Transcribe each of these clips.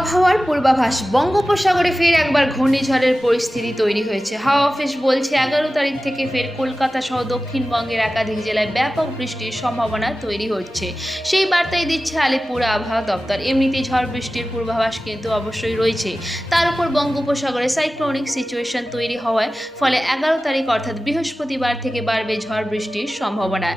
আবহাওয়ার পূর্বাভাস। বঙ্গোপসাগরে ফের একবার ঘূর্ণিঝড়ের পরিস্থিতি তৈরি হয়েছে। হাওয়া অফিস বলছে, এগারো তারিখ থেকে ফের কলকাতা সহ দক্ষিণবঙ্গের একাধিক জেলায় ব্যাপক বৃষ্টির সম্ভাবনা তৈরি হচ্ছে। সেই বার্তাই দিচ্ছে আলিপুর আবহাওয়া দপ্তর। এমনিতেই ঝড় বৃষ্টির পূর্বাভাস কিন্তু অবশ্যই রয়েছে। তার উপর বঙ্গোপসাগরে সাইক্লোনিক সিচুয়েশন তৈরি হওয়ায় ফলে এগারো তারিখ অর্থাৎ বৃহস্পতিবার থেকে বাড়বে ঝড় বৃষ্টির সম্ভাবনা।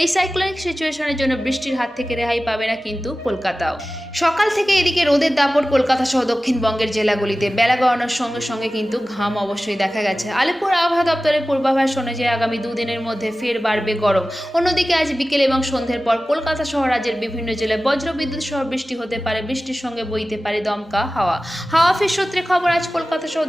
এই সাইক্লোনিক সিচুয়েশনের জন্য বৃষ্টির হাত থেকে রেহাই পাবে না কিন্তু কলকাতাও। সকাল থেকে এদিকে রোদের দাপট কলকাতা সহ দক্ষিণবঙ্গের জেলাগুলিতে বেলা গড়ানোর সঙ্গে সঙ্গে কিন্তু ঘাম অবশ্যই দেখা গেছে। আলিপুর আবহাওয়া দপ্তরের পূর্বাভাস অনুযায়ী আগামী দুদিনের মধ্যে ফের বাড়বে গরম। অন্যদিকে আজ বিকেল এবং সন্ধ্যের পর কলকাতা সহ রাজ্যের বিভিন্ন জেলায় বজ্রবিদ্যুৎ সহ বৃষ্টি হতে পারে, বৃষ্টির সঙ্গে বইতে পারে দমকা হাওয়া। হাওয়া অফিস সূত্রে খবর, আজ কলকাতা সহ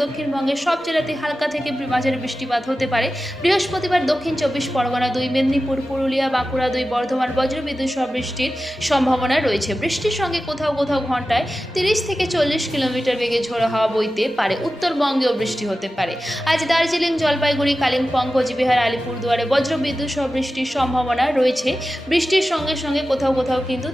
দক্ষিণবঙ্গের সব জেলাতে হালকা থেকে মাঝারি বৃষ্টিপাত হতে পারে। বৃহস্পতিবার দক্ষিণ চব্বিশ পরগনা দুই, মেদিনীপুর, পুরুলিয়া, বাঁকুড়া দুই, বর্ধমান বজ্রবিদ্যুৎ সহ বৃষ্টির সম্ভাবনা রয়েছে। বৃষ্টির সঙ্গে কোথাও কোথাও ঘন্টায় তিরিশ থেকে চল্লিশ কিলোমিটার বেগে ঝোড়ো হাওয়া বইতে পারে, উত্তরবঙ্গেও বৃষ্টি হতে পারে। আজ দার্জিলিং, জলপাইগুড়ি, কালিম্পং, কোচবিহার, আলিপুরদুয়ারে বজ্রবিদ্যুৎ সহ বৃষ্টির সম্ভাবনা রয়েছে। বৃষ্টির সঙ্গে সঙ্গে কোথাও কোথাও কিন্তু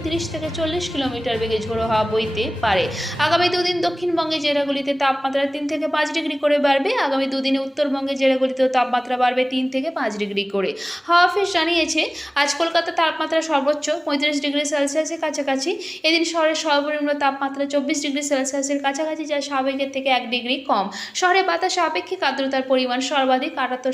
তিরিশ থেকে চল্লিশ কিলোমিটার বেগে ঝোড়ো হাওয়া বইতে পারে। আগামী দুদিন দক্ষিণবঙ্গের জেলাগুলিতে তাপমাত্রা তিন থেকে পাঁচ ডিগ্রি করে বাড়বে। আগামী দুদিনে উত্তরবঙ্গের জেলাগুলিতেও তাপমাত্রা বাড়বে তিন থেকে পাঁচ ডিগ্রি করে। হাওয়া অফিস জানিয়েছে, আজ কলকাতার তাপমাত্রা সর্বোচ্চ পঁয়ত্রিশ ডিগ্রি সেলসিয়াসের কাছাকাছি। এদিন শহরের সর্বনিম্ন তাপমাত্রা চব্বিশ ডিগ্রি সেলসিয়াসের কাছাকাছি যা স্বাভাবিকের থেকে এক ডিগ্রি কম। শহরে বাতাসে আপেক্ষিক আর্দ্রতার পরিমাণ সর্বাধিক আটাত্তর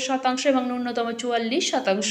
শতাংশ এবং ন্যূনতম চুয়াল্লিশ শতাংশ।